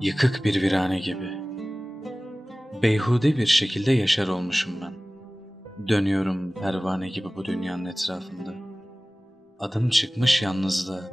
Yıkık bir virane gibi. Beyhude bir şekilde yaşar olmuşum ben. Dönüyorum pervane gibi bu dünyanın etrafında. Adım çıkmış yalnızda,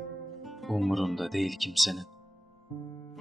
umurunda değil kimsenin.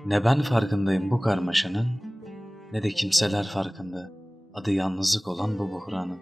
Ne ben farkındayım bu karmaşanın, ne de kimseler farkında adı yalnızlık olan bu buhranın.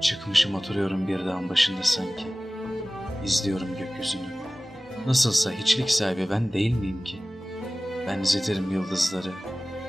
Çıkmışım oturuyorum bir dağın başında sanki. İzliyorum gökyüzünü. Nasılsa hiçlik sahibi ben değil miyim ki? Benzetirim yıldızları,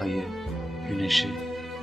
ayı, güneşi,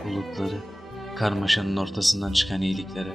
bulutları, karmaşanın ortasından çıkan iyiliklere.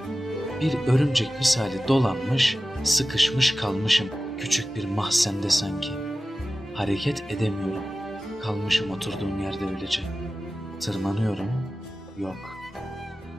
Bir örümcek misali dolanmış, sıkışmış kalmışım küçük bir mahzende sanki. Hareket edemiyorum, kalmışım oturduğum yerde öylece. Tırmanıyorum, yok.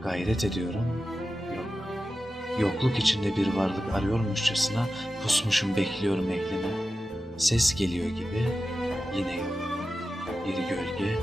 Gayret ediyorum, yok. Yokluk içinde bir varlık arıyormuşçasına pusmuşum bekliyorum ehlini. Ses geliyor gibi, yine yok. Bir gölge,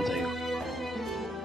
o da yok.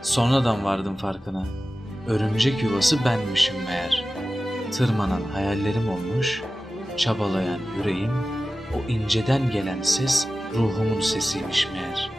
Sonradan vardım farkına. Örümcek yuvası benmişim meğer. Tırmanan hayallerim olmuş, çabalayan yüreğim, o inceden gelen ses ruhumun sesiymiş meğer.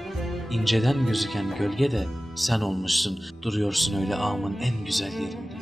İnceden gözüken gölge de sen olmuşsun, duruyorsun öyle ağımın en güzel yerinde.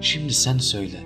Şimdi sen söyle,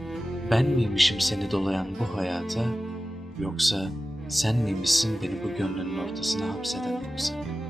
ben miymişim seni dolayan bu hayata, yoksa sen miymişsin beni bu gönlünün ortasına hapseden yoksa?''